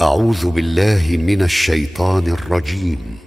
أعوذ بالله من الشيطان الرجيم.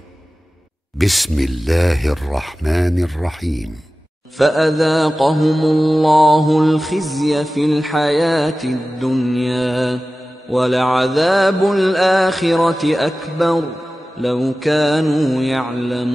بسم الله الرحمن الرحيم. فأذاقهم الله الخزي في الحياة الدنيا ولعذاب الآخرة أكبر لو كانوا يعلمون.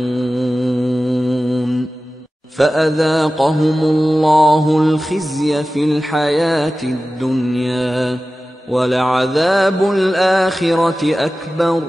فأذاقهم الله الخزي في الحياة الدنيا ولعذاب الآخرة أكبر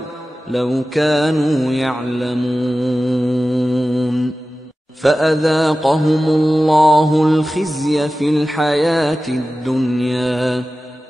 لو كانوا يعلمون. فأذاقهم الله الخزي في الحياة الدنيا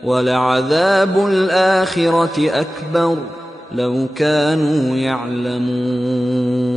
ولعذاب الآخرة أكبر لو كانوا يعلمون.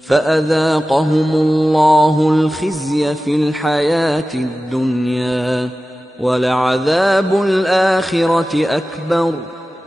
فأذاقهم الله الخزي في الحياة الدنيا ولعذاب الآخرة أكبر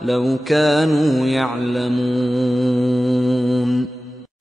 لو كانوا يعلمون.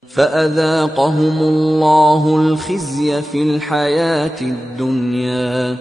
فأذاقهم الله الخزي في الحياة الدنيا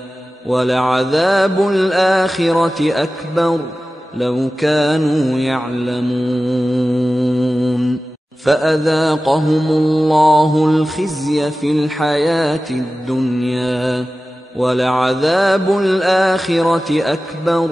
ولعذاب الآخرة أكبر لو كانوا يعلمون. فأذاقهم الله الخزي في الحياة الدنيا ولعذاب الآخرة أكبر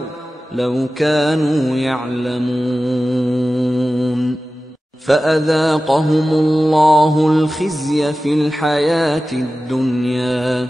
لو كانوا يعلمون. فأذاقهم الله الخزي في الحياة الدنيا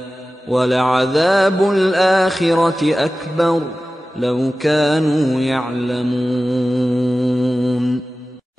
ولعذاب الآخرة أكبر لو كانوا يعلمون.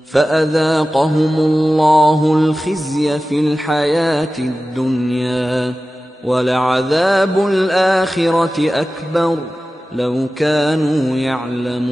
فأذاقهم الله الخزي في الحياة الدنيا ولعذاب الآخرة أكبر لو كانوا يعلمون.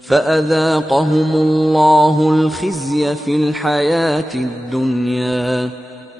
فأذاقهم الله الخزي في الحياة الدنيا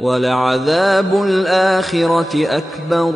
ولعذاب الآخرة أكبر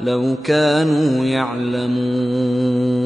لو كانوا يعلمون.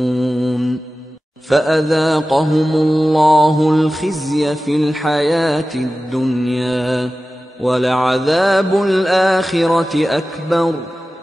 فأذاقهم الله الخزي في الحياة الدنيا ولعذاب الآخرة أكبر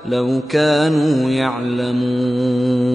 لو كانوا يعلمون.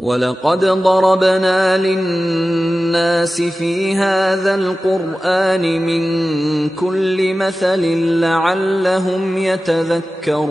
ولقد ضربنا للناس في هذا القرآن من كل مثل لعلهم يتذكرون.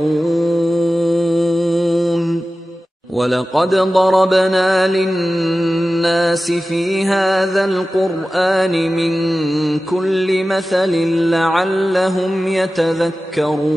ولقد ضربنا للناس في هذا القران من كل مثل لعلهم يتذكرون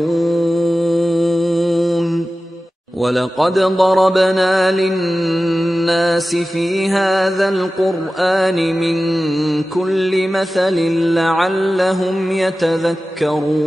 ولقد ضربنا للناس في هذا القران من كل مثل لعلهم يتذكرون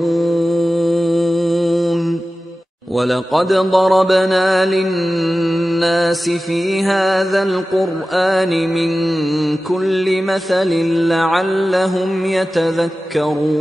ولقد ضربنا للناس في هذا القران من كل مثل لعلهم يتذكرون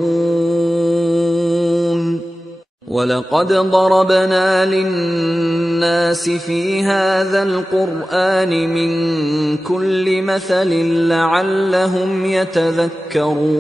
ولقد ضربنا للناس في هذا القران من كل مثل لعلهم يتذكرون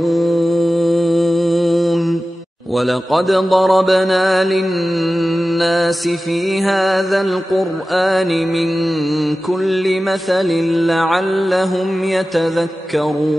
ولقد ضربنا للناس في هذا القرآن من كل مثل لعلهم يتذكرون.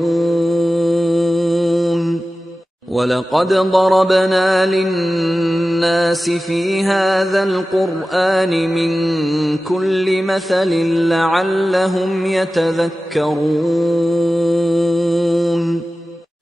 ولقد ضربنا للناس في هذا القرآن من كل مثل لعلهم يتذكرون.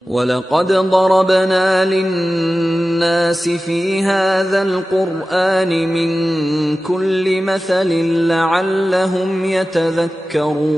ولقد ضربنا للناس في هذا القرآن من كل مثل لعلهم يتذكرون.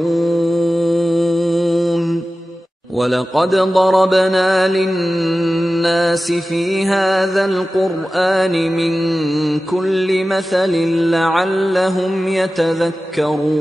ولقد ضربنا للناس في هذا القرآن من كل مثل لعلهم يتذكرون.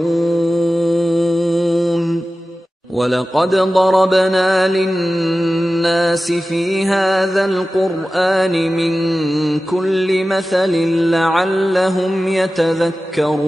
ولقد ضربنا للناس في هذا القران من كل مثل لعلهم يتذكرون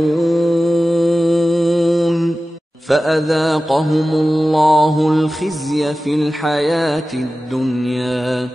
فاذاقهم الله الخزي في الحياة الدنيا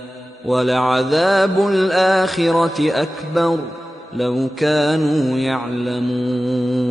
ولعذاب الاخره اكبر لو كانوا يعلمون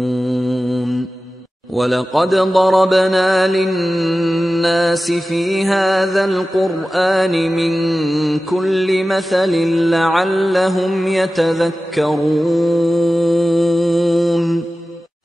ولقد ضربنا للناس في هذا القرآن من كل مثل لعلهم يتذكرون.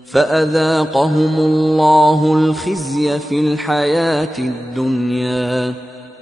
فأذاقهم الله الخزي في الحياة الدنيا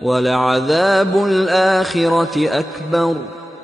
ولعذاب الآخرة أكبر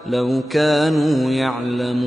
لو كانوا يعلمون.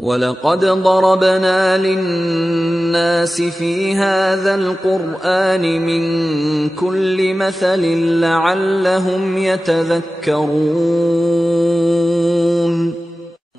ولقد ضربنا للناس في هذا القرآن من كل مثل لعلهم يتذكرون.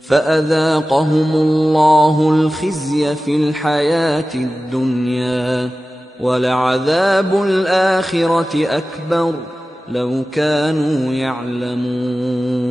فأذاقهم الله الخزي في الحياة الدنيا ولعذاب الآخرة أكبر لو كانوا يعلمون.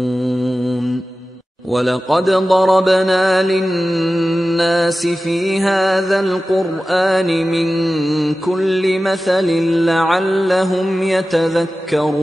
ولقد ضربنا للناس في هذا القرآن من كل مثل لعلهم يتذكرون.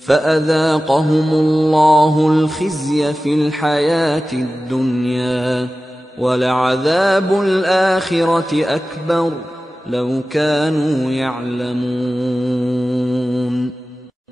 فأذاقهم الله الخزي في الحياة الدنيا ولعذاب الآخرة أكبر لو كانوا يعلمون.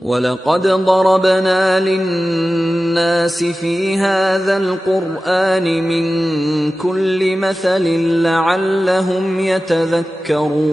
ولقد ضربنا للناس في هذا القرآن من كل مثل لعلهم يتذكرون.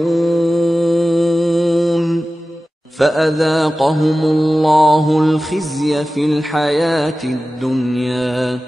فأذاقهم الله الخزي في الحياة الدنيا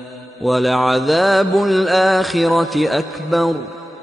ولعذاب الآخرة أكبر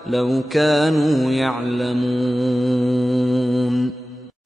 لو كانوا يعلمون.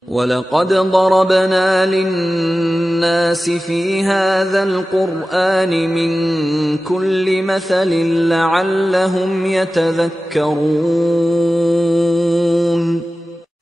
ولقد ضربنا للناس في هذا القرآن من كل مثل لعلهم يتذكرون.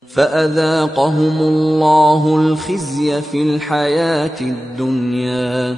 فأذاقهم الله الخزي في الحياة الدنيا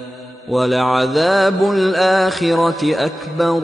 ولعذاب الآخرة أكبر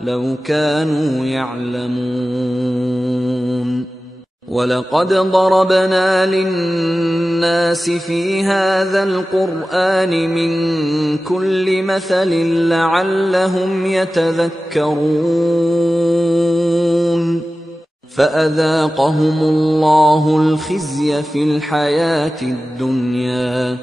لو كانوا يعلمون. ولقد ضربنا للناس في هذا القرآن من كل مثل لعلهم يتذكرون. فأذاقهم الله الخزي في الحياة الدنيا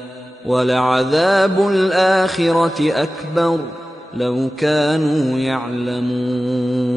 ولعذاب الآخرة أكبر لو كانوا يعلمون.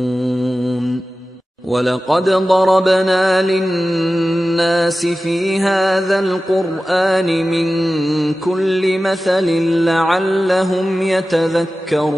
ولقد ضربنا للناس في هذا القرآن من كل مثل لعلهم يتذكرون.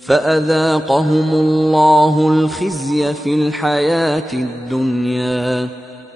فأذاقهم الله الخزي في الحياة الدنيا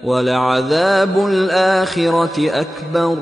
ولعذاب الآخرة أكبر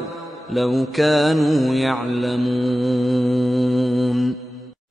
لو كانوا يعلمون.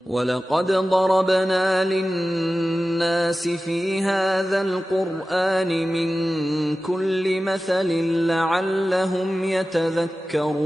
ولقد ضربنا للناس في هذا القرآن من كل مثل لعلهم يتذكرون.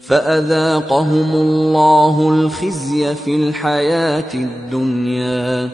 فأذاقهم الله الخزي في الحياة الدنيا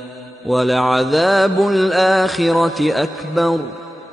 ولعذاب الآخرة أكبر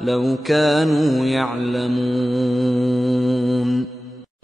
لو كانوا يعلمون.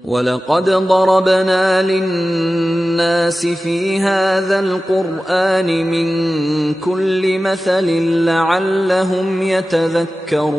ولقد ضربنا للناس في هذا القرآن من كل مثل لعلهم يتذكرون.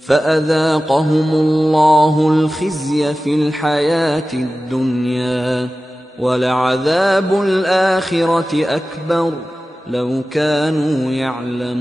فأذاقهم الله الخزي في الحياة الدنيا ولعذاب الآخرة أكبر لو كانوا يعلمون.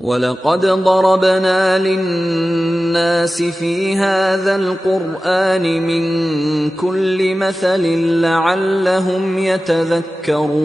ولقد ضربنا للناس في هذا القرآن من كل مثل لعلهم يتذكرون.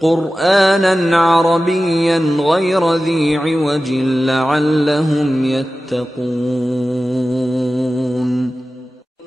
قرانا عربيا غير ذي عوج لعلهم يتقون.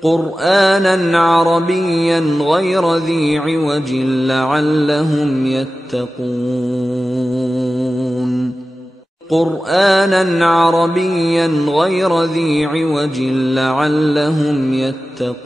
قرانا عربيا غير ذي عوج لعلهم يتقون. قرآنا عربيا غير ذي عوج لعلهم يتقون.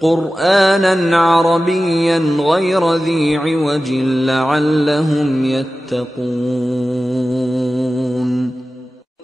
قرآنا عربيا غير ذي عوج لعلهم يتقون.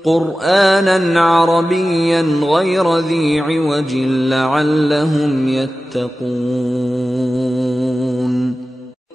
قرآنا عربيا غير ذي عوج لعلهم يتقون.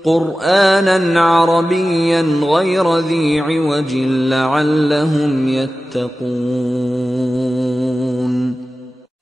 قرآنا عربيا غير ذي عوج لعلهم يتقون.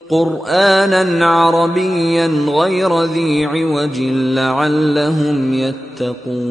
قرآنا عربيا غير ذي عوج لعلهم يتقون.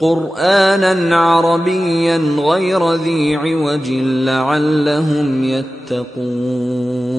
قرآنا عربيا غير ذي عوج لعلهم يتقون.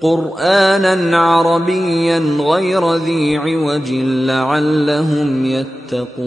قرآنا عربيا غير ذي عوج لعلهم يتقون.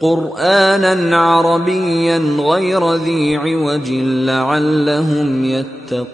قرآنا عربيا غير ذي عوج لعلهم يتقون.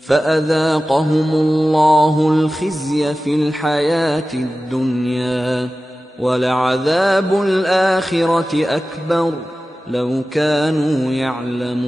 فأذاقهم الله الخزي في الحياة الدنيا ولعذاب الآخرة أكبر. لو كانوا يعلمون.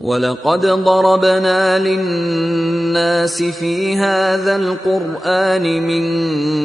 ولقد ضربنا للناس في هذا القران من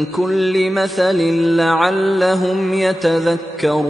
كل مثل لعلهم يتذكرون.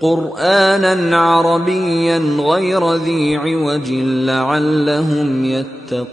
قرانا عربيا غير ذي عوج لعلهم يتقون.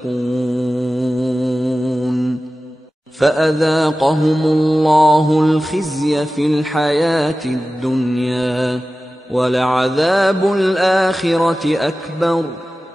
فأذاقهم الله الخزي في الحياة الدنيا ولعذاب الآخرة أكبر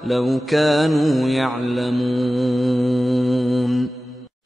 لو كانوا يعلمون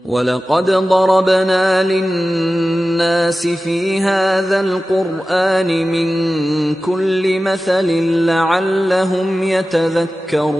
ولقد ضربنا للناس في هذا القرآن من كل مثل لعلهم يتذكرون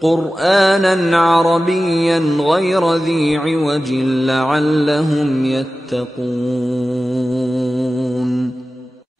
قرآنا عربيا غير ذي عوج لعلهم يتقون.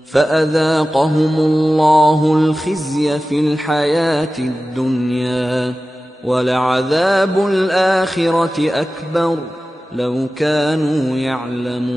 فأذاقهم الله الخزي في الحياة الدنيا ولعذاب الآخرة أكبر لو كانوا يعلمون.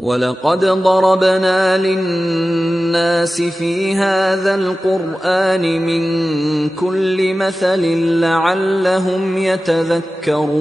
ولقد ضربنا للناس في هذا القران من كل مثل لعلهم يتذكرون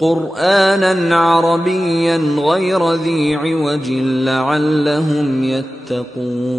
قرانا عربيا غير ذي عوج لعلهم يتقون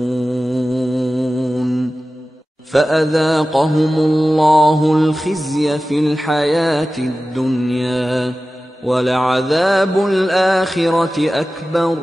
فاذاقهم الله الخزي في الحياة الدنيا ولعذاب الآخرة أكبر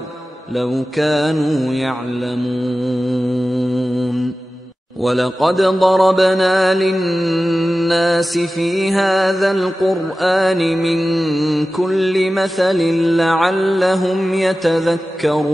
لو كانوا يعلمون. ولقد ضربنا للناس في هذا القرآن من كل مثل لعلهم يتذكرون.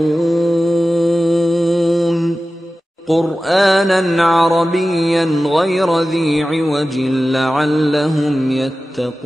قرانا عربيا غير ذي عوج لعلهم يتقون.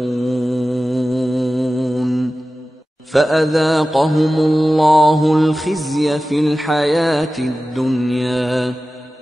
فأذاقهم الله الخزي في الحياة الدنيا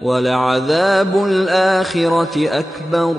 ولعذاب الآخرة أكبر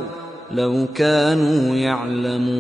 لو كانوا يعلمون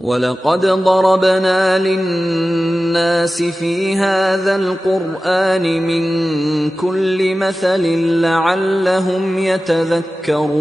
ولقد ضربنا للناس في هذا القرآن من كل مثل لعلهم يتذكرون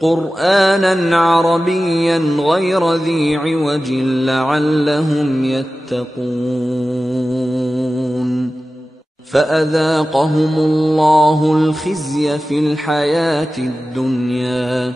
قرآنا عربيا غير ذي عوج لعلهم يتقون. فأذاقهم الله الخزي في الحياة الدنيا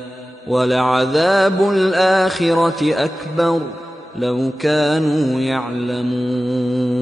ولعذاب الآخرة أكبر لو كانوا يعلمون.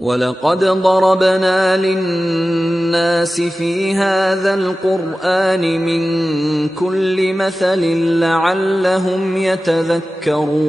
ولقد ضربنا للناس في هذا القرآن من كل مثل لعلهم يتذكرون.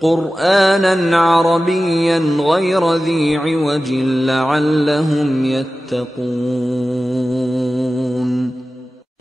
قرآنا عربيا غير ذي عوج لعلهم يتقون.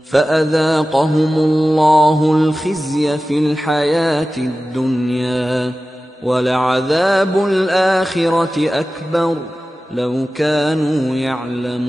فأذاقهم الله الخزي في الحياة الدنيا. ولعذاب الآخرة أكبر لو كانوا يعلمون.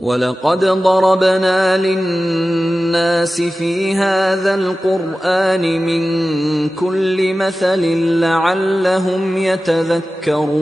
ولقد ضربنا للناس في هذا القرآن من كل مثل لعلهم يتذكرون.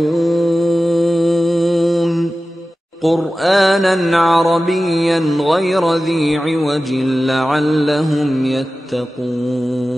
قرآنا عربيا غير ذي عوج لعلهم يتقون.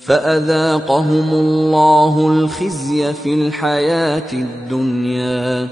فأذاقهم الله الخزي في الحياة الدنيا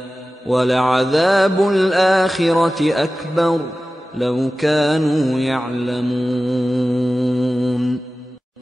ولعذاب الآخرة أكبر لو كانوا يعلمون.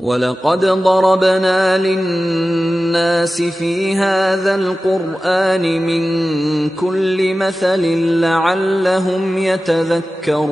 ولقد ضربنا للناس في هذا القرآن من كل مثل لعلهم يتذكرون.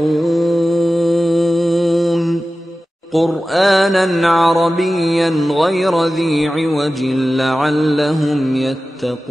قرانا عربيا غير ذي عوج لعلهم يتقون.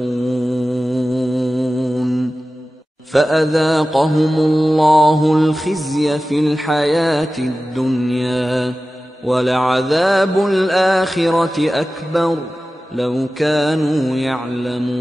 فأذاقهم الله الخزي في الحياة الدنيا. ولعذاب الآخرة أكبر لو كانوا يعلمون.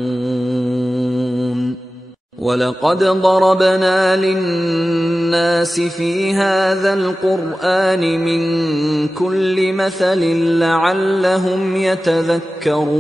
ولقد ضربنا للناس في هذا القرآن من كل مثل لعلهم يتذكرون.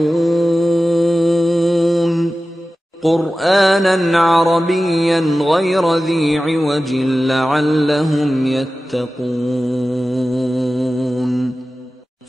قرآنا عربيا غير ذي عوج لعلهم يتقون.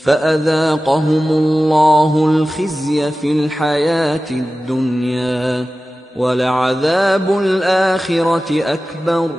فأذاقهم الله الخزي في الحياة الدنيا ولعذاب الآخرة أكبر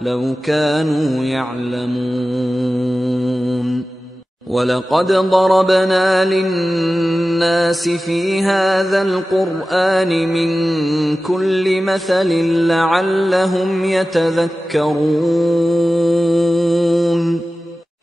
لو كانوا يعلمون ولقد ضربنا للناس في هذا القرآن من كل مثل لعلهم يتذكرون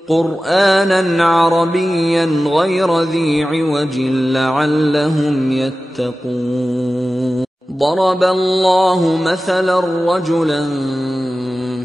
قرآنا عربيا غير ذي عوج لعلهم يتقون. ضرب الله مثلا رجلا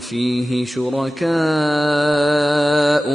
فيه شركاء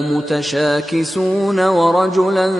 متشاكسون ورجلا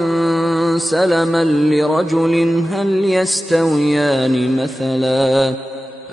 سلما لرجل هل يستويان مثلا؟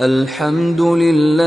الحمد لله.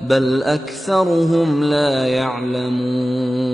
بل اكثرهم لا يعلمون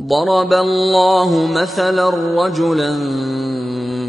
ضرب الله مثلا رجلا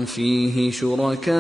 فيه شركاء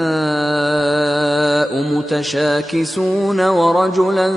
متشاكسون ورجلا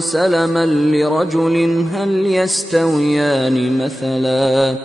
سلما لرجل هل يستويان مثلا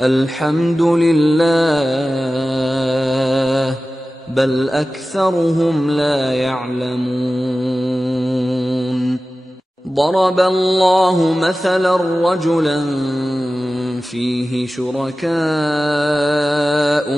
الحمد لله بل اكثرهم لا يعلمون ضرب الله مثلا رجلا فيه شركاء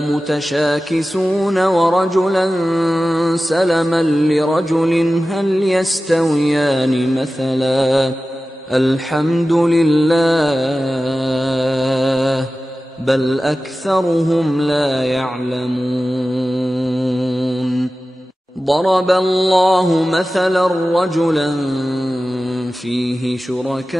متشاكسون ورجلا سلما لرجل هل يستويان مثلا الحمد لله بل أكثرهم لا يعلمون. ضرب الله مثلا رجلا فيه شركاء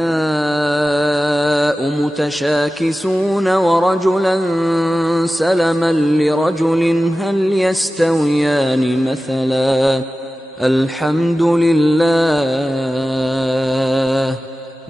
متشاكسون ورجلا سلما لرجل هل يستويان مثلا؟ الحمد لله.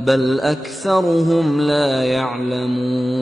بل أكثرهم لا يعلمون.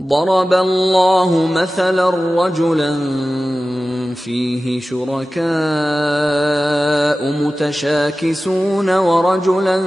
ضرب الله مثلا رجلا فيه شركاء متشاكسون ورجلا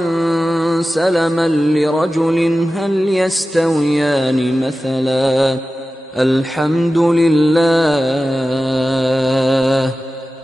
سلما لرجل هل يستويان مثلا؟ الحمد لله.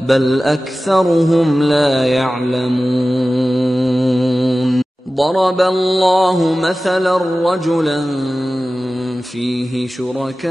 بل أكثرهم لا يعلمون. ضرب الله مثلا رجلا فيه شركاء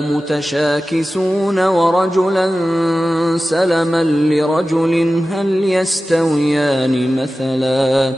متشاكسون ورجلا سلما لرجل هل يستويان مثلا؟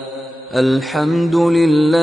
الحمد لله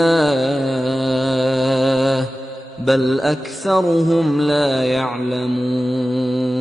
بل أكثرهم لا يعلمون.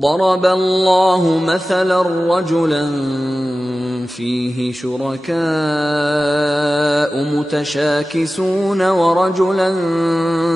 ضرب الله مثلا رجلا فيه شركاء متشاكسون ورجلا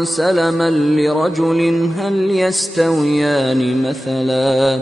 سلما لرجل هل يستويان مثلا؟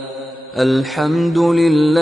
الحمد لله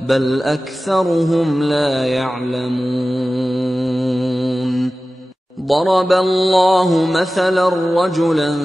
بل أكثرهم لا يعلمون. ضرب الله مثلا رجلا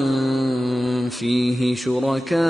فيه شركاء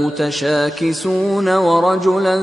متشاكسون ورجلا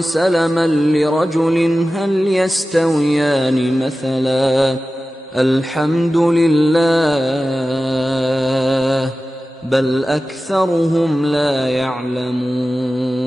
سلما لرجل هل يستويان مثلا الحمد لله بل أكثرهم لا يعلمون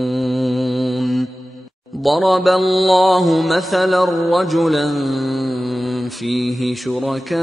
ضرب الله مثلا رجلا فيه شركاء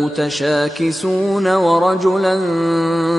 متشاكسون ورجلا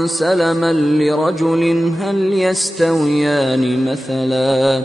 سلما لرجل هل يستويان مثلا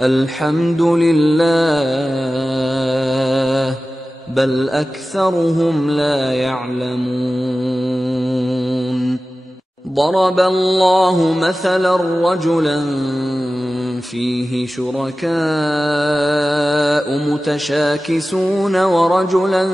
الحمد لله بل أكثرهم لا يعلمون ضرب الله مثلا رجلا فيه شركاء متشاكسون ورجلا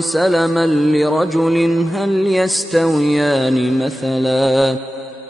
سلما لرجل هل يستويان مثلا؟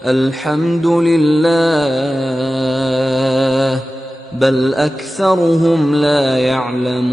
الحمد لله بل أكثرهم لا يعلمون.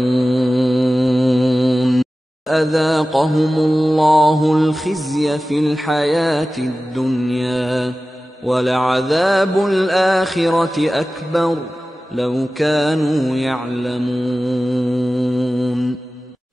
أذاقهم الله الخزي في الحياة الدنيا. ولعذاب الآخرة أكبر لو كانوا يعلمون.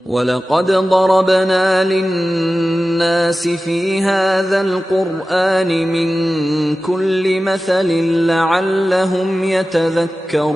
ولقد ضربنا للناس في هذا القرآن من كل مثل لعلهم يتذكرون.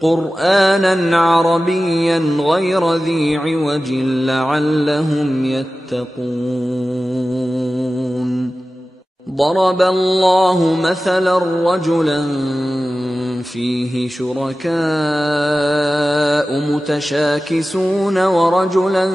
قرآنا عربيا غير ذي عوج لعلهم يتقون. ضرب الله مثلا رجلا فيه شركاء متشاكسون ورجلا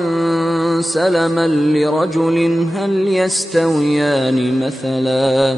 سلما لرجل هل يستويان مثلا؟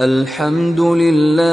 الحمد لله.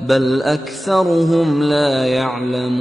بل أكثرهم لا يعلمون.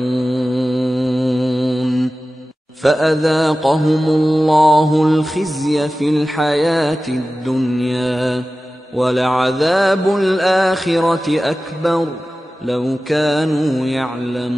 فأذاقهم الله الخزي في الحياة الدنيا ولعذاب الآخرة أكبر لو كانوا يعلمون.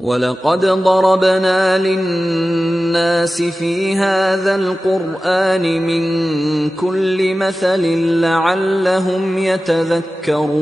ولقد ضربنا للناس في هذا القرآن من كل مثل لعلهم يتذكرون.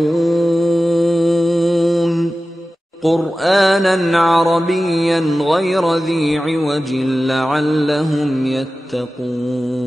قرآنا عربيا غير ذي عوج لعلهم يتقون.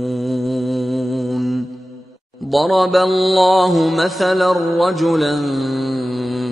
ضرب الله مثلا رجلا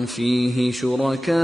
فيه شركاء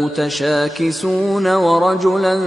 متشاكسون ورجلا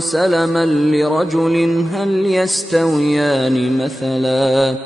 سلما لرجل هل يستويان مثلا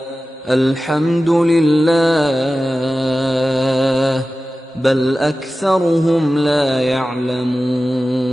الحمد لله بل أكثرهم لا يعلمون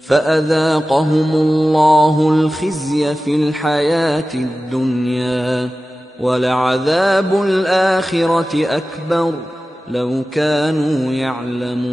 فأذاقهم الله الخزي في الحياة الدنيا ولعذاب الآخرة أكبر لو كانوا يعلمون.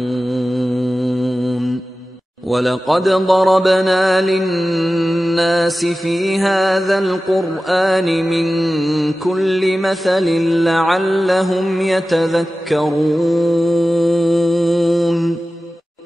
ولقد ضربنا للناس في هذا القرآن من كل مثل لعلهم يتذكرون.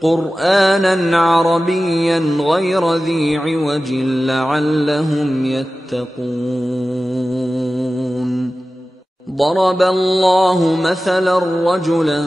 قرآنا عربيا غير ذي عوج لعلهم يتقون. ضرب الله مثلا رجلا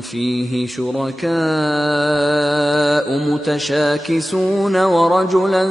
فيه شركاء متشاكسون ورجلا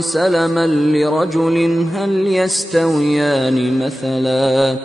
سلما لرجل هل يستويان مثلا؟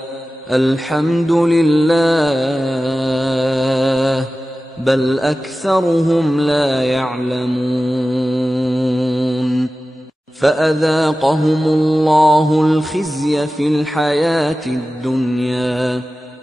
الحمد لله. بل اكثرهم لا يعلمون فاذاقهم الله الخزي في الحياة الدنيا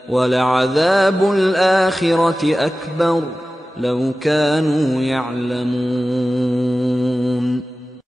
ولعذاب الاخره اكبر لو كانوا يعلمون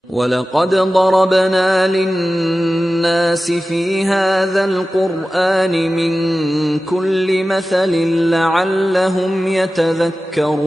ولقد ضربنا للناس في هذا القرآن من كل مثل لعلهم يتذكرون.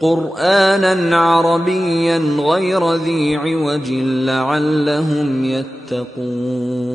قرانا عربيا غير ذي عوج لعلهم يتقون.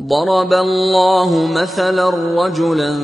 ضرب الله مثلا رجلا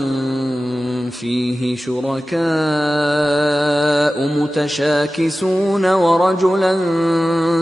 فيه شركاء متشاكسون ورجلا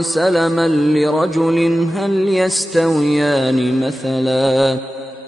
سلما لرجل هل يستويان مثلا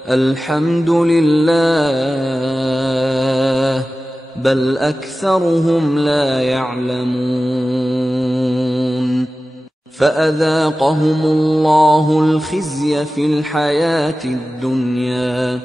الحمد لله بل أكثرهم لا يعلمون فأذاقهم الله الخزي في الحياة الدنيا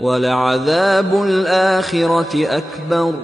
ولعذاب الآخرة أكبر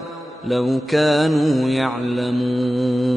لو كانوا يعلمون.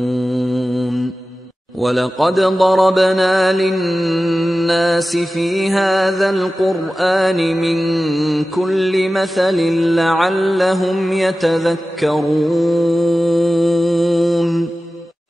ولقد ضربنا للناس في هذا القرآن من كل مثل لعلهم يتذكرون.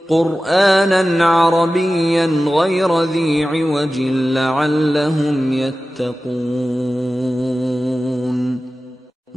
قرآنا عربيا غير ذي عوج لعلهم يتقون.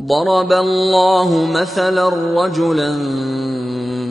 ضرب الله مثلا رجلا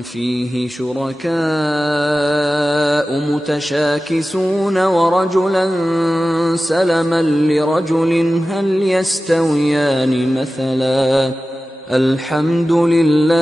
فيه شركاء متشاكسون ورجلا سلما لرجل هل يستويان مثلا؟ الحمد لله.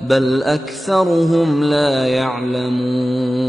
بل أكثرهم لا يعلمون.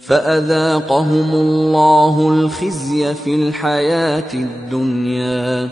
فأذاقهم الله الخزي في الحياة الدنيا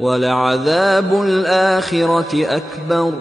ولعذاب الآخرة أكبر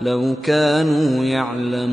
لو كانوا يعلمون.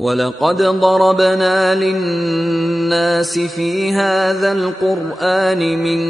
ولقد ضربنا للناس في هذا القران من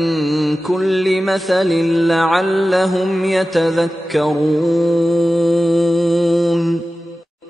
كل مثل لعلهم يتذكرون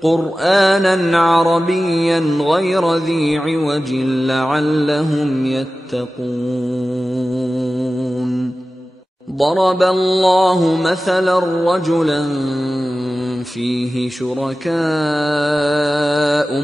قرانا عربيا غير ذي عوج لعلهم يتقون ضرب الله مثلا رجلا فيه شركاء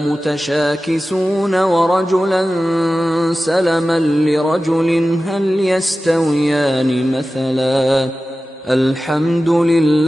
متشاكسون ورجلا سلما لرجل هل يستويان مثلا الحمد لله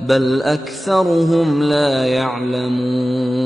بل أكثرهم لا يعلمون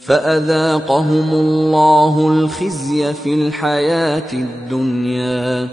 فأذاقهم الله الخزي في الحياة الدنيا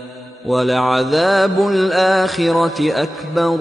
ولعذاب الآخرة أكبر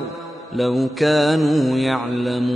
لو كانوا يعلمون.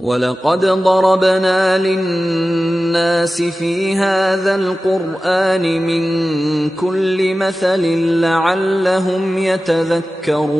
ولقد ضربنا للناس في هذا القرآن من كل مثل لعلهم يتذكرون.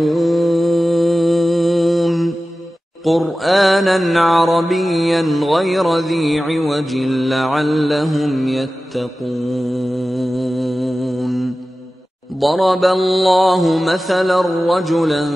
قرآنا عربيا غير ذي عوج لعلهم يتقون. ضرب الله مثلا رجلا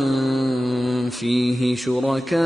فيه شركاء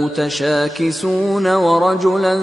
متشاكسون ورجلا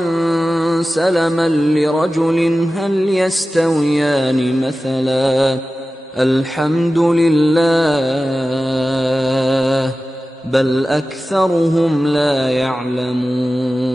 سلما لرجل هل يستويان مثلا؟ الحمد لله بل أكثرهم لا يعلمون.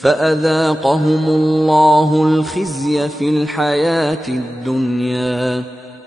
فأذاقهم الله الخزي في الحياة الدنيا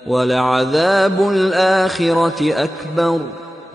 ولعذاب الآخرة أكبر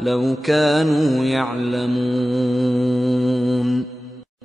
لو كانوا يعلمون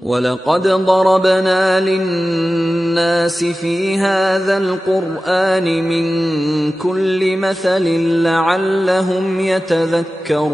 ولقد ضربنا للناس في هذا القرآن من كل مثل لعلهم يتذكرون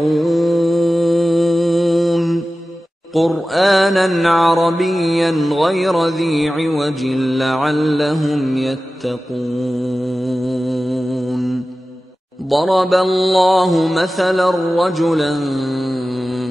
قرآنا عربيا غير ذي عوج لعلهم يتقون. ضرب الله مثلا رجلا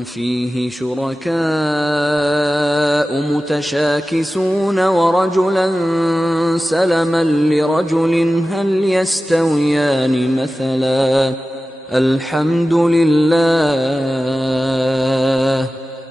فيه شركاء متشاكسون ورجلا سلما لرجل هل يستويان مثلا؟ الحمد لله.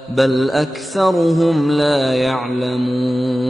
بل اكثرهم لا يعلمون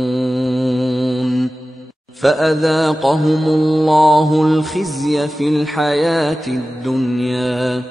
فاذاقهم الله الخزي في الحياة الدنيا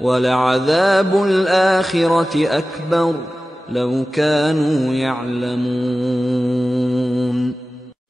ولعذاب الاخره اكبر لو كانوا يعلمون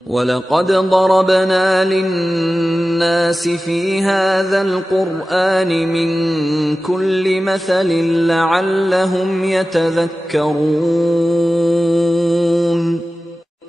ولقد ضربنا للناس في هذا القرآن من كل مثل لعلهم يتذكرون.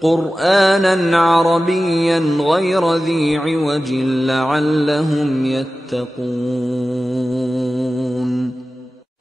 قرآنا عربيا غير ذي عوج لعلهم يتقون.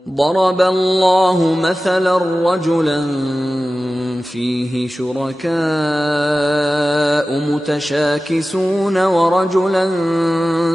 ضرب الله مثلا رجلا فيه شركاء متشاكسون ورجلا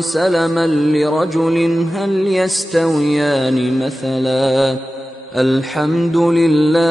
سلما لرجل هل يستويان مثلا؟ الحمد لله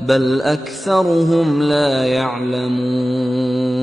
بل أكثرهم لا يعلمون.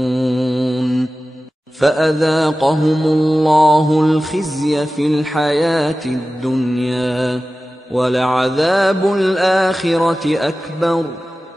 فأذاقهم الله الخزي في الحياة الدنيا. ولعذاب الآخرة أكبر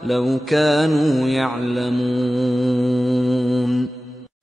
لو كانوا يعلمون.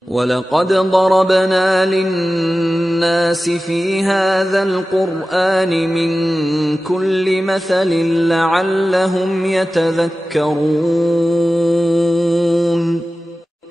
ولقد ضربنا للناس في هذا القرآن من كل مثل لعلهم يتذكرون.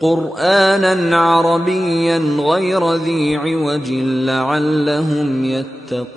قرآنا عربيا غير ذي عوج لعلهم يتقون.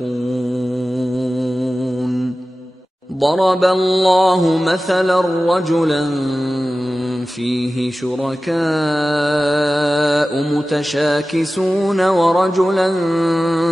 ضرب الله مثلا رجلا فيه شركاء متشاكسون ورجلا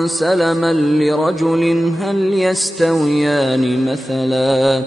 سلما لرجل هل يستويان مثلا؟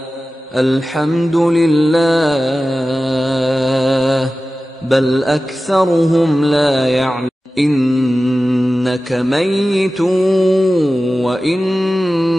الحمد لله بل أكثرهم لا يعلمون إنك ميت وإنهم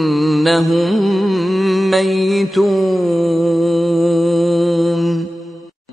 ميتون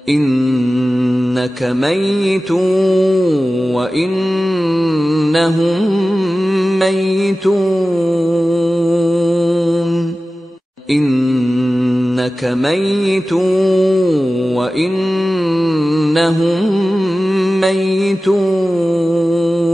إنك ميت وإنهم ميتون. إنك ميت وإنهم ميتون.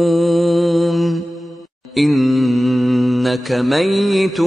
انك ميت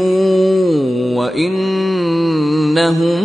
وإنهم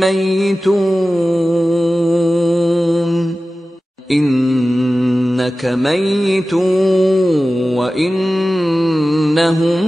ميتون. إنك ميت وإنهم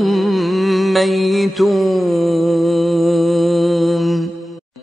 ميتون.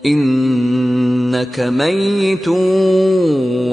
إنك ميت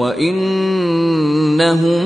وإنهم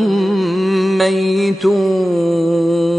ميتون.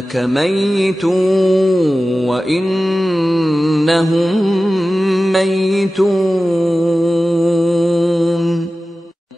إنك ميت وإنهم ميتون.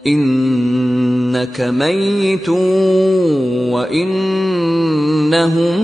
إنك ميت وإنهم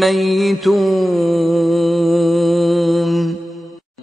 ميتون.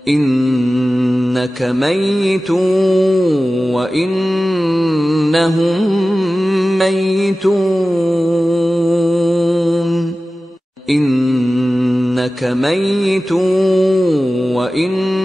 إنك ميت وإنهم ميتون. إنك ميت وإنهم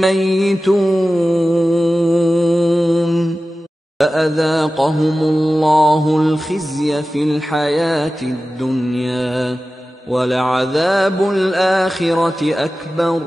ميتون. فأذاقهم الله الخزي في الحياة الدنيا ولعذاب الآخرة أكبر.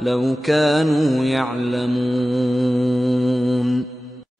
لو كانوا يعلمون.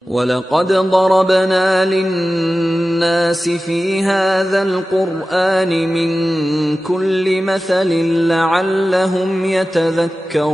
ولقد ضربنا للناس في هذا القرآن من كل مثل لعلهم يتذكرون.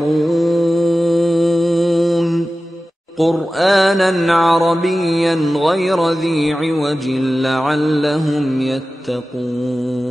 قرآنا عربيا غير ذي عوج لعلهم يتقون.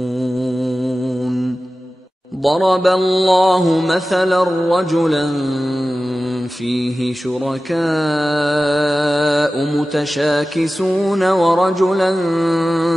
ضرب الله مثلا رجلا فيه شركاء متشاكسون ورجلا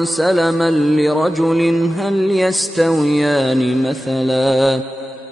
سلما لرجل هل يستويان مثلا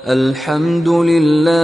الحمد لله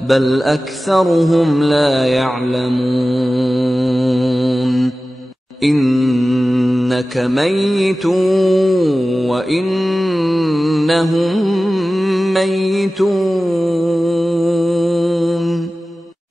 بل أكثرهم لا يعلمون إنك ميت وإنهم ميتون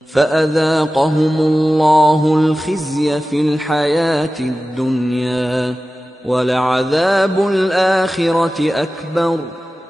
فأذاقهم الله الخزي في الحياة الدنيا ولعذاب الآخرة أكبر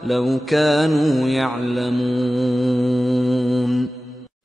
لو كانوا يعلمون.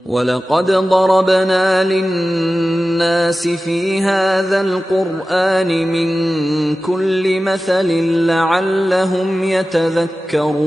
ولقد ضربنا للناس في هذا القرآن من كل مثل لعلهم يتذكرون.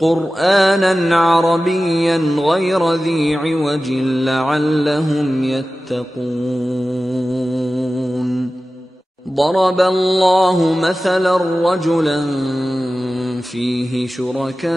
قرانا عربيا غير ذي عوج لعلهم يتقون. ضرب الله مثلا رجلا فيه شركاء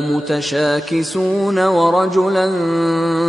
متشاكسون ورجلا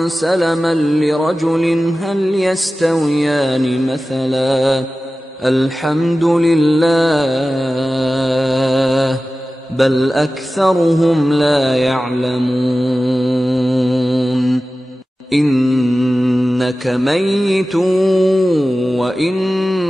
سلما لرجل هل يستويان مثلا الحمد لله بل أكثرهم لا يعلمون إنك ميت وإنهم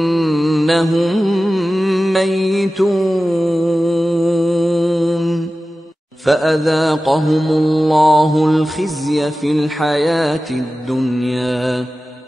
ميتون فأذاقهم الله الخزي في الحياة الدنيا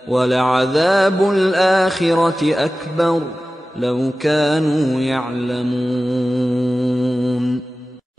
ولعذاب الآخرة أكبر لو كانوا يعلمون.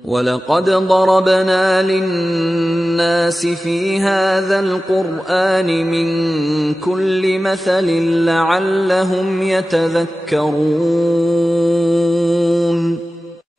ولقد ضربنا للناس في هذا القرآن من كل مثل لعلهم يتذكرون.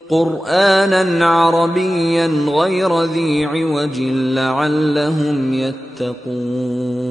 قرانا عربيا غير ذي عوج لعلهم يتقون.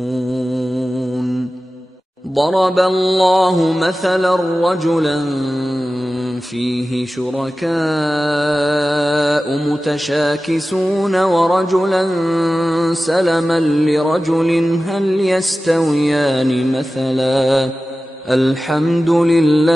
ضرب الله مثلا رجلا فيه شركاء متشاكسون ورجلا سلما لرجل هل يستويان مثلا الحمد لله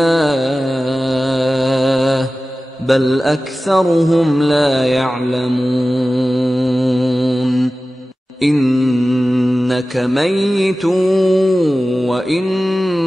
بل أكثرهم لا يعلمون إنك ميت وإنهم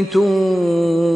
ميتون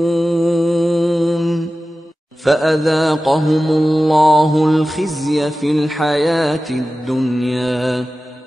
فأذاقهم الله الخزي في الحياة الدنيا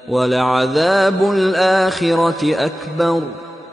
ولعذاب الآخرة أكبر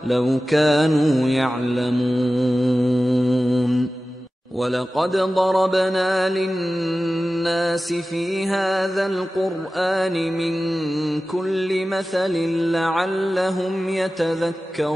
لو كانوا يعلمون. ولقد ضربنا للناس في هذا القرآن من كل مثل لعلهم يتذكرون.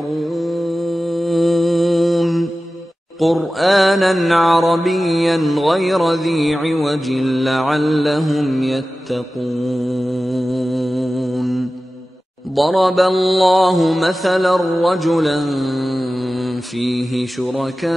قرآنا عربيا غير ذي عوج لعلهم يتقون. ضرب الله مثلا رجلا فيه شركاء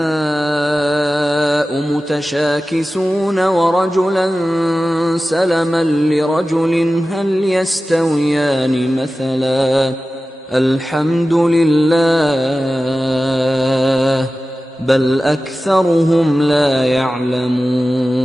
متشاكسون ورجلا سلما لرجل هل يستويان مثلا الحمد لله بل اكثرهم لا يعلمون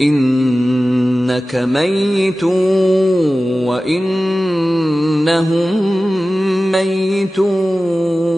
انك ميت وانهم ميتون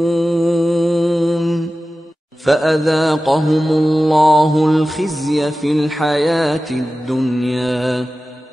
فأذاقهم الله الخزي في الحياة الدنيا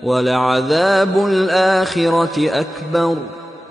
ولعذاب الآخرة أكبر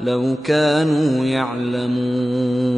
لو كانوا يعلمون.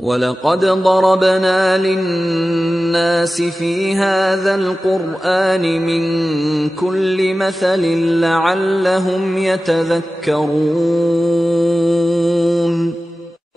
ولقد ضربنا للناس في هذا القرآن من كل مثل لعلهم يتذكرون.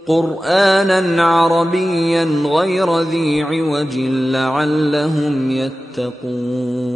قرآنا عربيا غير ذي عوج لعلهم يتقون.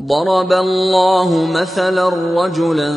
ضرب الله مثلا رجلا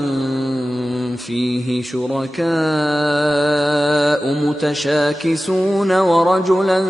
فيه شركاء متشاكسون ورجلا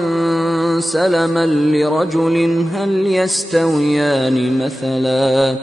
سلما لرجل هل يستويان مثلا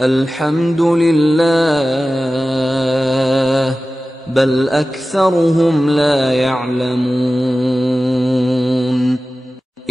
الحمد لله بل أكثرهم لا يعلمون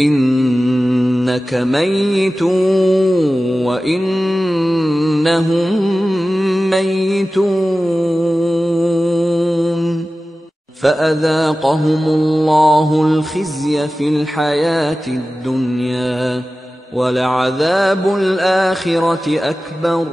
إنك ميت وإنهم ميتون فأذاقهم الله الخزي في الحياة الدنيا ولعذاب الآخرة أكبر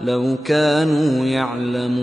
لو كانوا يعلمون.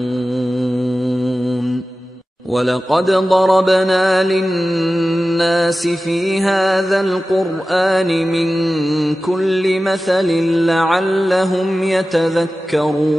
ولقد ضربنا للناس في هذا القران من كل مثل لعلهم يتذكرون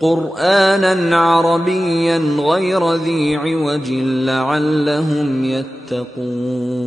قرانا عربيا غير ذي عوج لعلهم يتقون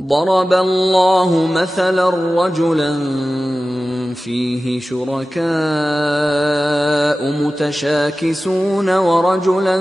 ضرب الله مثلا رجلا فيه شركاء متشاكسون ورجلا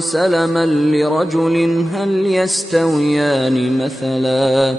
سلما لرجل هل يستويان مثلا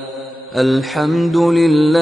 الحمد لله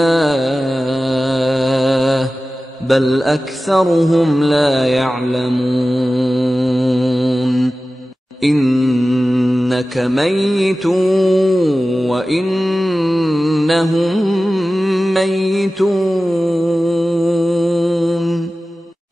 بل أكثرهم لا يعلمون إنك ميت وإنهم ميتون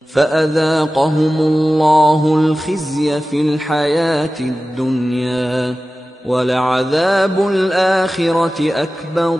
فأذاقهم الله الخزي في الحياة الدنيا ولعذاب الآخرة أكبر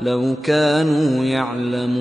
لو كانوا يعلمون.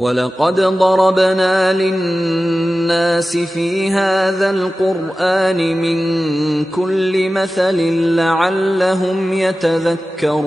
ولقد ضربنا للناس في هذا القرآن من كل مثل لعلهم يتذكرون.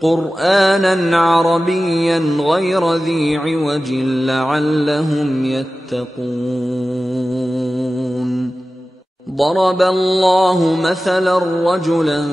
قرانا عربيا غير ذي عوج لعلهم يتقون. ضرب الله مثلا رجلا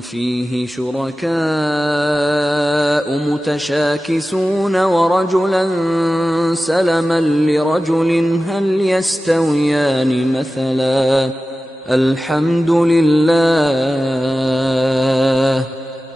فيه شركاء متشاكسون ورجلا سلما لرجل هل يستويان مثلا الحمد لله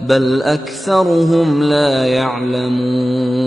بل أكثرهم لا يعلمون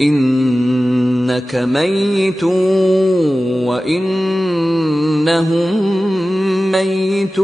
إنك ميت وإنهم ميتون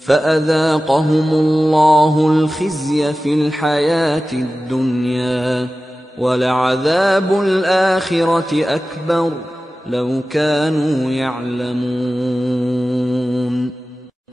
فأذاقهم الله الخزي في الحياة الدنيا ولعذاب الآخرة أكبر لو كانوا يعلمون.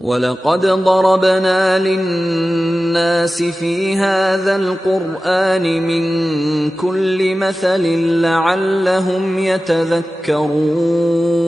ولقد ضربنا للناس في هذا القرآن من كل مثل لعلهم يتذكرون.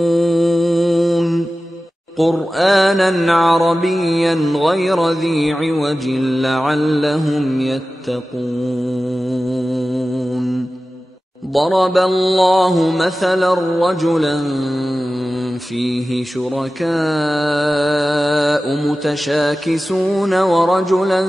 قرآنا عربيا غير ذي عوج لعلهم يتقون. ضرب الله مثلا رجلا فيه شركاء متشاكسون ورجلا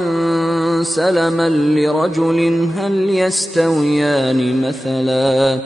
سلما لرجل هل يستويان مثلا؟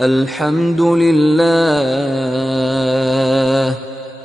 الحمد لله.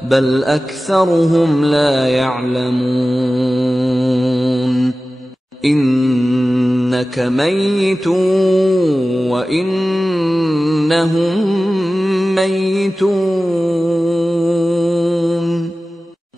بل اكثرهم لا يعلمون انك ميت وانهم ميتون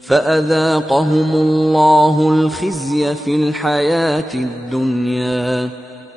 فاذاقهم الله الخزي في الحياة الدنيا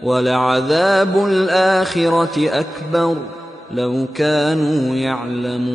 ولعذاب الاخره اكبر لو كانوا يعلمون.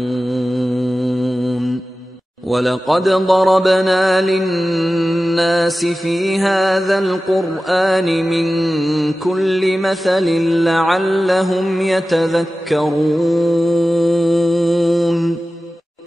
ولقد ضربنا للناس في هذا القرآن من كل مثل لعلهم يتذكرون.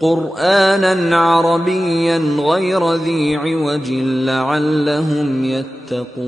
قرآنا عربيا غير ذي عوج لعلهم يتقون.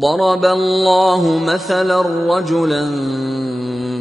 ضرب الله مثلا رجلا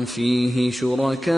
فيه شركاء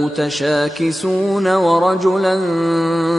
متشاكسون ورجلا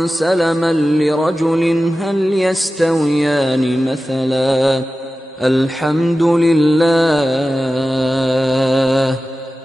سلما لرجل هل يستويان مثلا؟ الحمد لله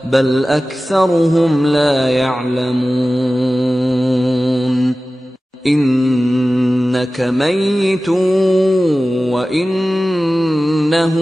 بل أكثرهم لا يعلمون. انك ميت وانهم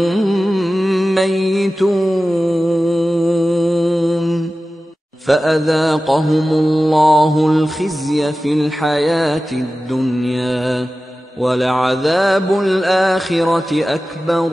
ميتون فاذاقهم الله الخزي في الحياة الدنيا ولعذاب الاخره اكبر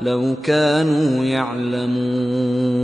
لو كانوا يعلمون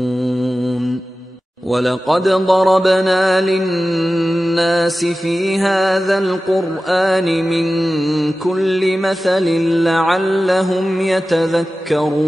ولقد ضربنا للناس في هذا القرآن من كل مثل لعلهم يتذكرون.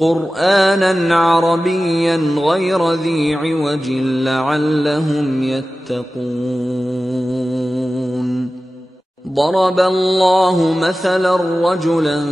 قرآنا عربيا غير ذي عوج لعلهم يتقون. ضرب الله مثلا رجلا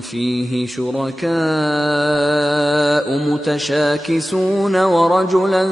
فيه شركاء متشاكسون ورجلا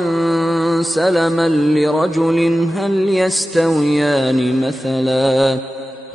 سلما لرجل هل يستويان مثلا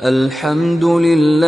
الحمد لله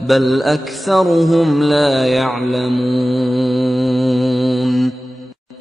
بل أكثرهم لا يعلمون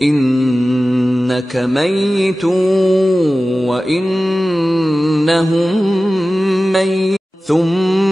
إنك ميت وإنهم ميت ثم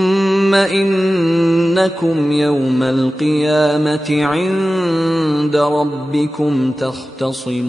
إنكم يوم القيامة عند ربكم تختصمون.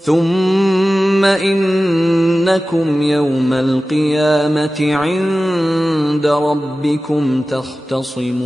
ثم إنكم يوم القيامة عند ربكم تختصمون.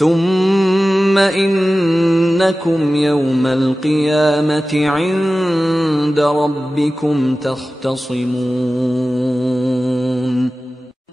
ثم انكم يوم القيامه عند ربكم تختصمون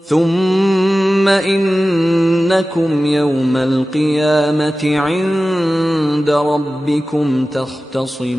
ثم انكم يوم القيامه عند ربكم تختصمون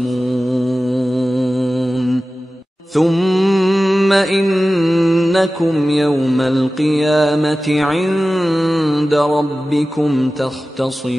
ثم انكم يوم القيامه عند ربكم تختصمون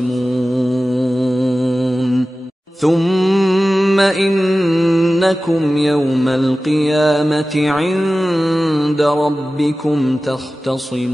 ثم انكم يوم القيامه عند ربكم تختصمون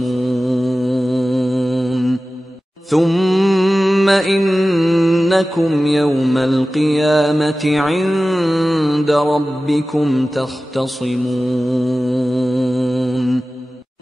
ثم انكم يوم القيامه عند ربكم تختصمون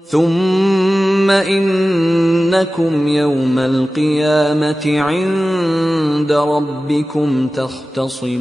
ثم انكم يوم القيامه عند ربكم تختصمون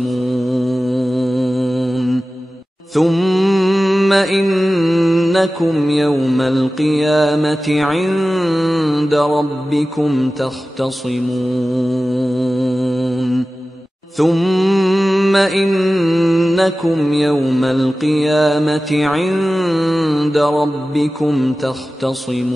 ثم انكم يوم القيامه عند ربكم تختصمون ثم انكم يوم القيامه عند ربكم تختصمون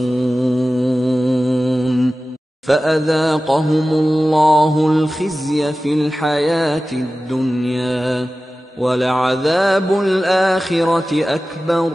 فاذاقهم الله الخزي في الحياة الدنيا ولعذاب الآخرة أكبر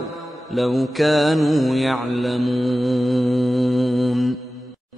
لو كانوا يعلمون.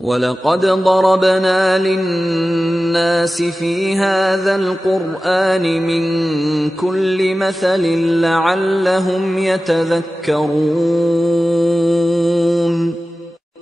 ولقد ضربنا للناس في هذا القرآن من كل مثل لعلهم يتذكرون.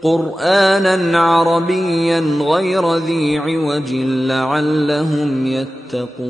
قرآنا عربيا غير ذي عوج لعلهم يتقون.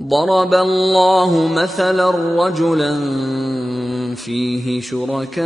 ضرب الله مثلا رجلا فيه شركاء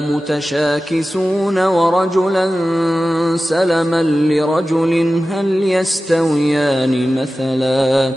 متشاكسون ورجلا سلما لرجل هل يستويان مثلا؟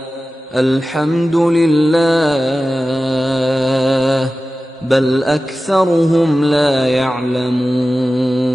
الحمد لله بل أكثرهم لا يعلمون.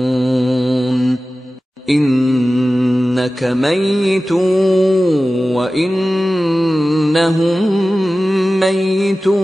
إنك ميت وإنهم ميتون.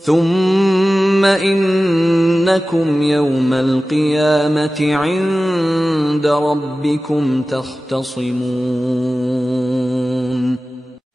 ثم إنكم يوم القيامة عند ربكم تختصمون.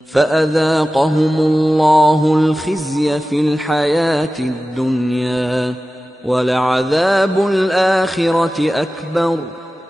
فأذاقهم الله الخزي في الحياة الدنيا. ولعذاب الآخرة أكبر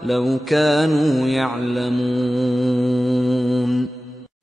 لو كانوا يعلمون.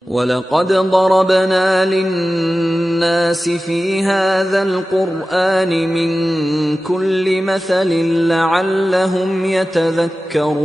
ولقد ضربنا للناس في هذا القرآن من كل مثل لعلهم يتذكرون.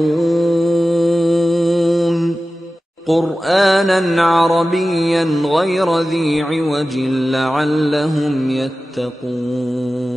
قرآنا عربيا غير ذي عوج لعلهم يتقون.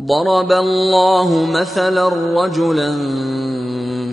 ضرب الله مثلا رجلا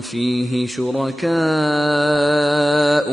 فيه شركاء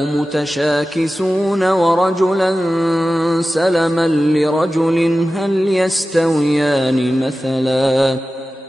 متشاكسون ورجلا سلما لرجل هل يستويان مثلا؟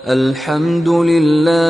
الحمد لله.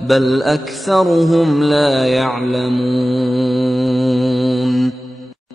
بل اكثرهم لا يعلمون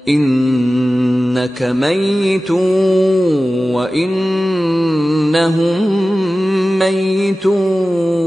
انك ميت وانهم ميتون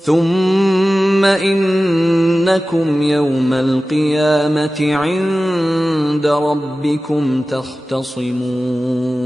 ثم انكم يوم القيامه عند ربكم تختصمون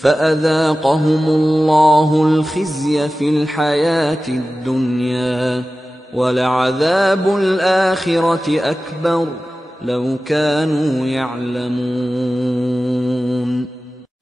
فأذاقهم الله الخزي في الحياة الدنيا ولعذاب الآخرة أكبر لو كانوا يعلمون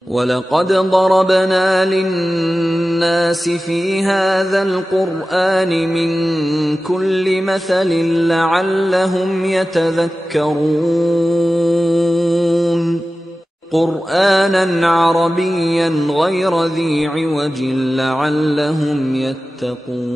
ولقد ضربنا للناس في هذا القرآن من كل مثل لعلهم يتذكرون قرآنا عربيا غير ذي عوج لعلهم يتقون.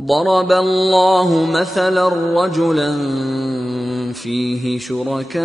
ضرب الله مثلا رجلا فيه شركاء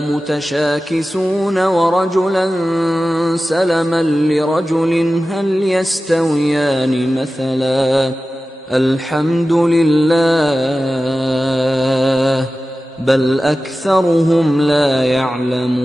متشاكسون ورجلا سلما لرجل هل يستويان مثلا؟ الحمد لله. بل اكثرهم لا يعلمون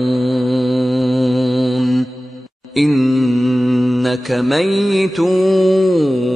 انك ميت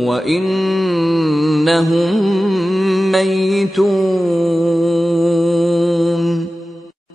وانهم ميتون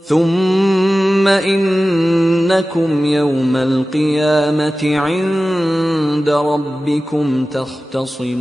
ثم انكم يوم القيامه عند ربكم تختصمون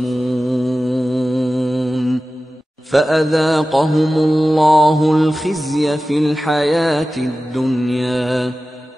فأذاقهم الله الخزي في الحياة الدنيا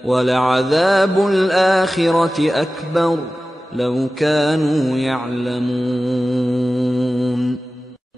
ولعذاب الآخرة أكبر لو كانوا يعلمون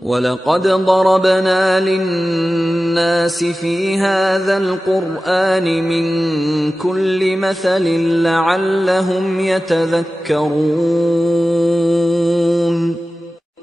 ولقد ضربنا للناس في هذا القرآن من كل مثل لعلهم يتذكرون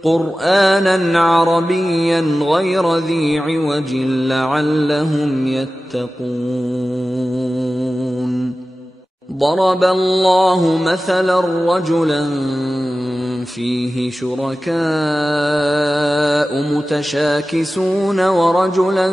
قرآنا عربيا غير ذي عوج لعلهم يتقون. ضرب الله مثلا رجلا فيه شركاء متشاكسون ورجلا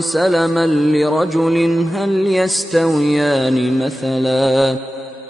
سلما لرجل هل يستويان مثلا؟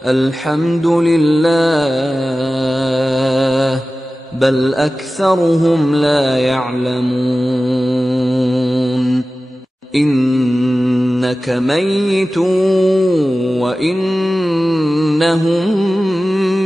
الحمد لله. بل أكثرهم لا يعلمون. إنك ميت وإنهم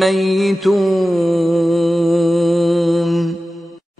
ميتون.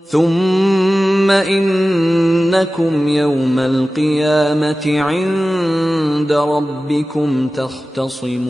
ثم إنكم يوم القيامة عند ربكم تختصمون.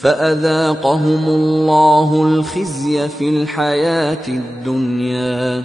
فأذاقهم الله الخزي في الحياة الدنيا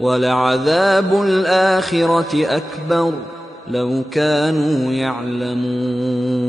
ولعذاب الآخرة أكبر لو كانوا يعلمون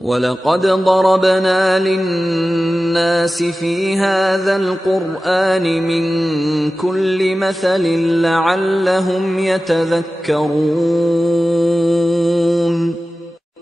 ولقد ضربنا للناس في هذا القرآن من كل مثل لعلهم يتذكرون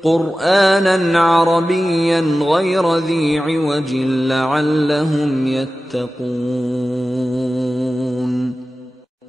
قرآنا عربيا غير ذي عوج لعلهم يتقون.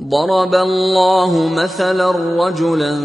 ضرب الله مثلا رجلا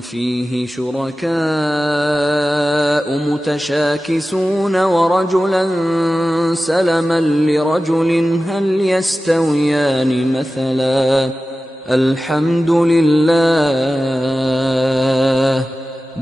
فيه شركاء متشاكسون ورجلا سلما لرجل هل يستويان مثلا؟ الحمد لله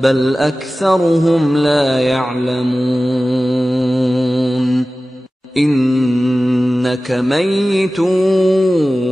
بل اكثرهم لا يعلمون انك ميت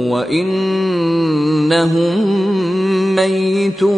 وانهم ميتون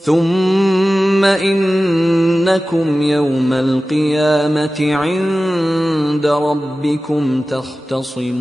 ثم انكم يوم القيامه عند ربكم تختصمون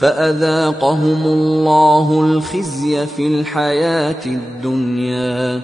فأذاقهم الله الخزي في الحياة الدنيا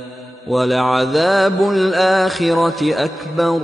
ولعذاب الآخرة أكبر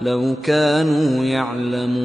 لو كانوا يعلمون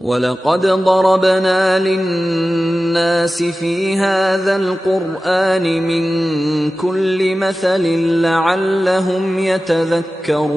ولقد ضربنا للناس في هذا القرآن من كل مثل لعلهم يتذكرون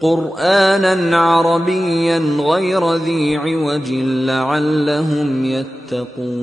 قرآنا عربيا غير ذي عوج لعلهم يتقون.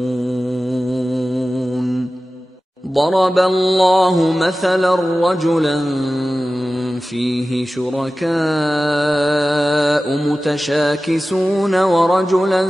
ضرب الله مثلا رجلا فيه شركاء متشاكسون ورجلا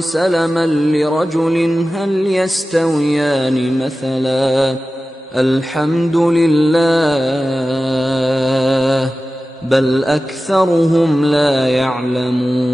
سلما لرجل هل يستويان مثلا؟ الحمد لله. بل أكثرهم لا يعلمون.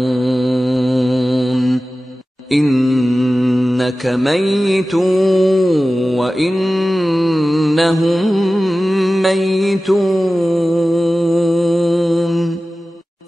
إنك ميت وإنهم ميتون.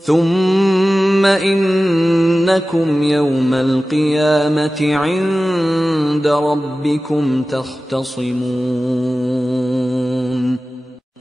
ثم إنكم يوم القيامة عند ربكم تختصمون.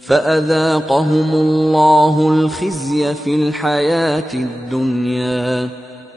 فأذاقهم الله الخزي في الحياة الدنيا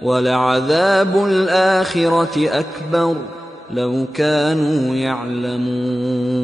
ولعذاب الآخرة أكبر لو كانوا يعلمون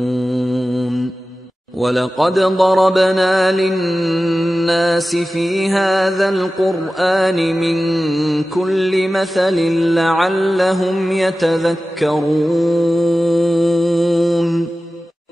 ولقد ضربنا للناس في هذا القرآن من كل مثل لعلهم يتذكرون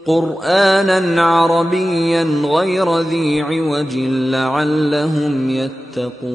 قرآنا عربيا غير ذي عوج لعلهم يتقون.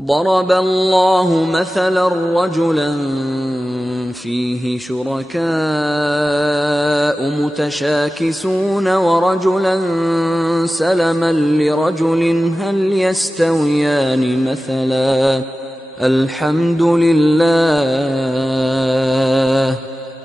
ضرب الله مثلا رجلا فيه شركاء متشاكسون ورجلا سلما لرجل هل يستويان مثلا؟ الحمد لله.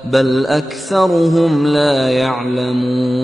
بل أكثرهم لا يعلمون.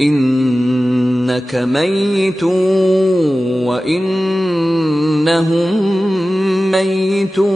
إنك ميت وإنهم ميتون.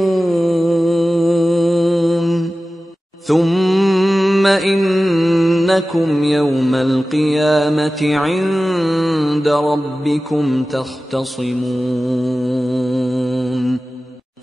ثم إنكم يوم القيامة عند ربكم تختصمون.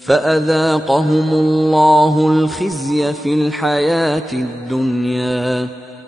فأذاقهم الله الخزي في الحياة الدنيا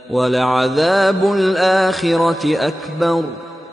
ولعذاب الآخرة أكبر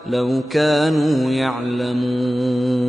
لو كانوا يعلمون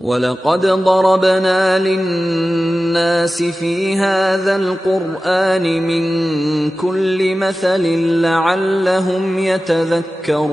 ولقد ضربنا للناس في هذا القرآن من كل مثل لعلهم يتذكرون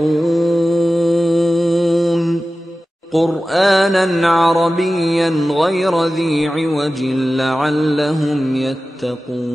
قرآنا عربيا غير ذي عوج لعلهم يتقون.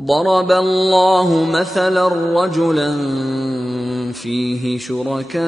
ضرب الله مثلا رجلا فيه شركاء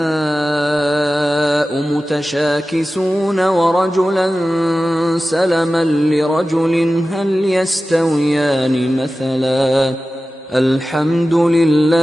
متشاكسون ورجلا سلما لرجل هل يستويان مثلا؟ الحمد لله.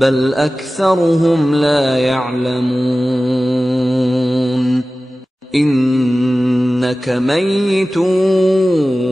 بل اكثرهم لا يعلمون انك ميت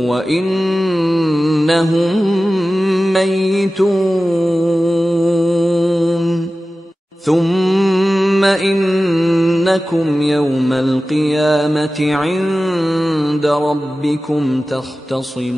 وانهم ميتون ثم انكم يوم القيامه عند ربكم تختصمون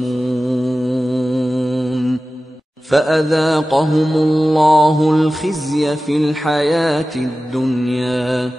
فأذاقهم الله الخزي في الحياة الدنيا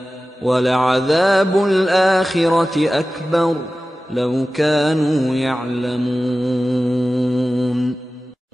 ولعذاب الآخرة أكبر لو كانوا يعلمون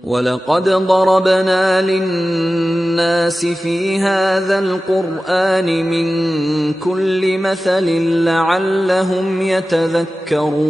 ولقد ضربنا للناس في هذا القرآن من كل مثل لعلهم يتذكرون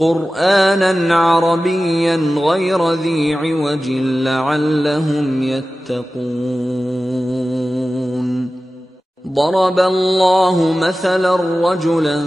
قرآنا عربيا غير ذي عوج لعلهم يتقون. ضرب الله مثلا رجلا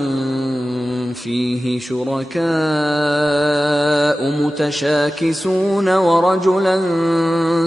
فيه شركاء متشاكسون ورجلا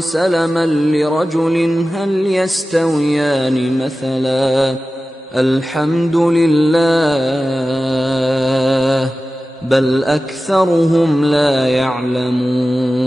سلما لرجل هل يستويان مثلا؟ الحمد لله. بل أكثرهم لا يعلمون.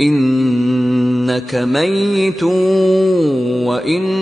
إنك ميت وإنهم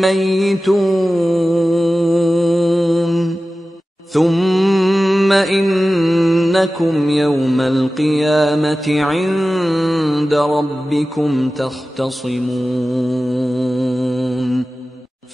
ميتون. ثم إنكم يوم القيامة عند ربكم تختصمون.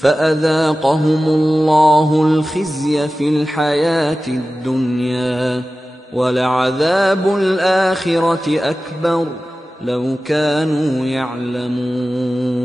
فأذاقهم الله الخزي في الحياة الدنيا ولعذاب الآخرة أكبر لو كانوا يعلمون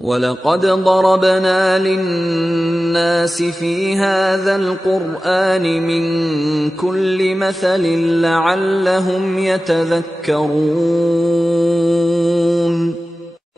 ولقد ضربنا للناس في هذا القرآن من كل مثل لعلهم يتذكرون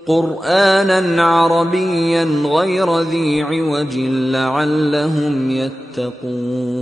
قرآنا عربيا غير ذي عوج لعلهم يتقون.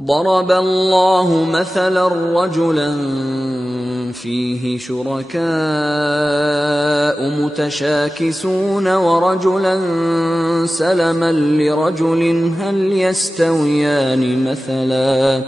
ضرب الله مثلا رجلا فيه شركاء متشاكسون ورجلا سلما لرجل هل يستويان مثلا؟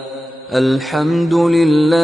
الحمد لله.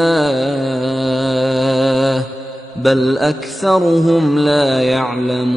بل أكثرهم لا يعلمون.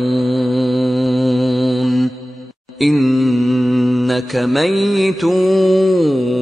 إنك ميت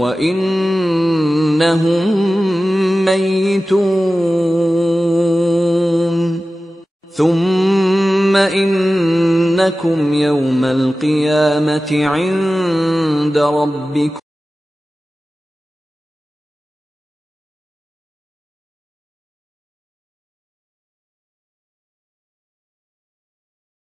وإنهم ميتون. ثم إنكم يوم القيامة عند ربكم